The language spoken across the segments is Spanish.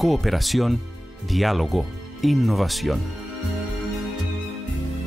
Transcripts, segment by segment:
cooperación, diálogo, innovación.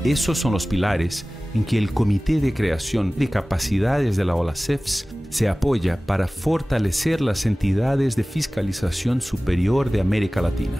Esos son los pilares en que el Comité de Creación de Capacidades de la OLACEFS se apoya para fortalecer las entidades de fiscalización superior de América Latina.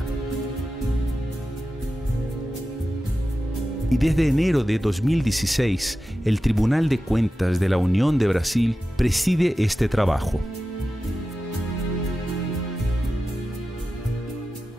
Y desde enero de 2016, el Tribunal de Cuentas de la Unión de Brasil preside este trabajo.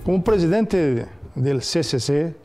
Como presidente del CCC,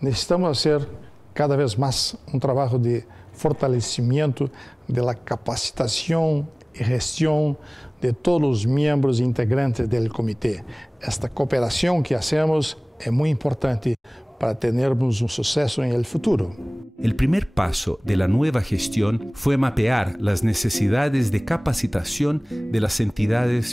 necesitamos hacer cada vez más un trabajo de fortalecimiento de la capacitación y gestión de todos los miembros integrantes del comité. Esta cooperación que hacemos es muy importante para tenermos un suceso en el futuro. El primer paso de la nueva gestión fue mapear las necesidades de capacitación de las entidades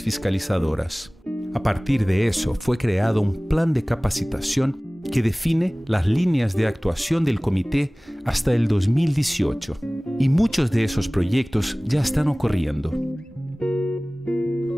fiscalizadoras. A partir de eso fue creado un plan de capacitación que define las líneas de actuación del comité hasta el 2018. Y muchos de esos proyectos ya están ocurriendo.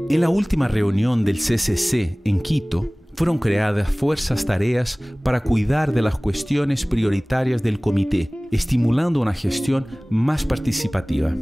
En la última reunión del CCC en Quito, fueron creadas fuerzas tareas para cuidar de las cuestiones prioritarias del comité, estimulando una gestión más participativa.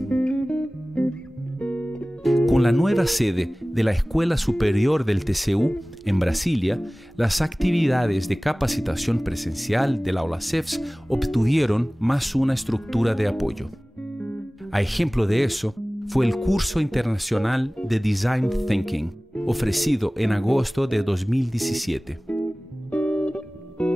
Con la nueva sede de la Escuela Superior del TCU en Brasilia, las actividades de capacitación presencial de la OLACEFS obtuvieron más una estructura de apoyo. A ejemplo de eso fue el curso internacional de Design Thinking, ofrecido en agosto de 2017.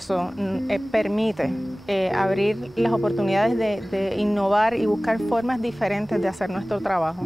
Este curso mm, eh, permite eh, abrir las oportunidades de, de innovar y buscar formas diferentes de hacer nuestro trabajo.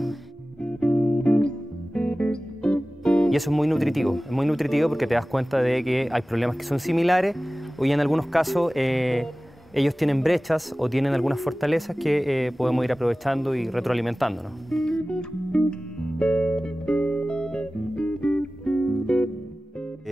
Y eso es muy nutritivo, es muy nutritivo porque te das cuenta de que hay problemas que son similares o en algunos casos eh, ellos tienen brechas o tienen algunas fortalezas que eh, podemos ir aprovechando y retroalimentándonos.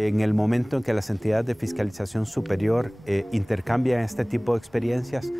En el momento en que las entidades de fiscalización superior eh, intercambian este tipo de experiencias,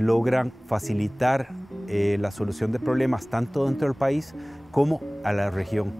logran facilitar la solución de problemas tanto dentro del país como a la región.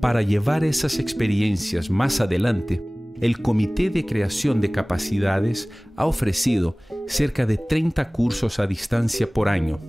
Para llevar esas experiencias más adelante, el Comité de Creación de Capacidades ha ofrecido cerca de 30 cursos a distancia por año.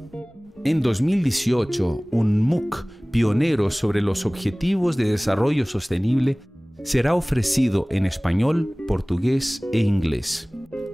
En 2018, un MOOC pionero sobre los Objetivos de Desarrollo Sostenible será ofrecido en español, portugués e inglés.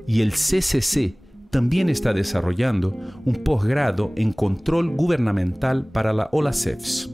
Y el CCC también está desarrollando un posgrado en control gubernamental para la OLACEFS.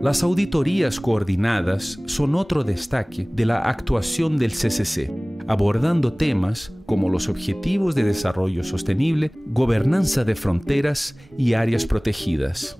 Las auditorías coordinadas son otro destaque de la actuación del CCC, abordando temas como los objetivos de desarrollo sostenible, gobernanza de fronteras y áreas protegidas.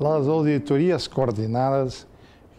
Las auditorías coordinadas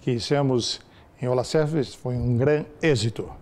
que hicimos en OLACEF fue un gran éxito.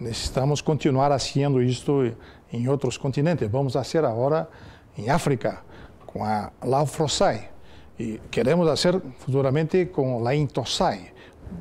Necesitamos continuar haciendo esto en otros continentes. Vamos a hacer ahora en África con la LAUFROSAI y queremos hacer futuramente con la INTOSAI.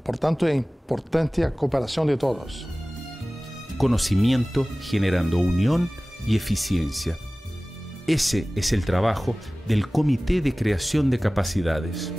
Por tanto, es importante la cooperación de todos. Conocimiento generando unión y eficiencia. Ese es el trabajo del Comité de Creación de Capacidades.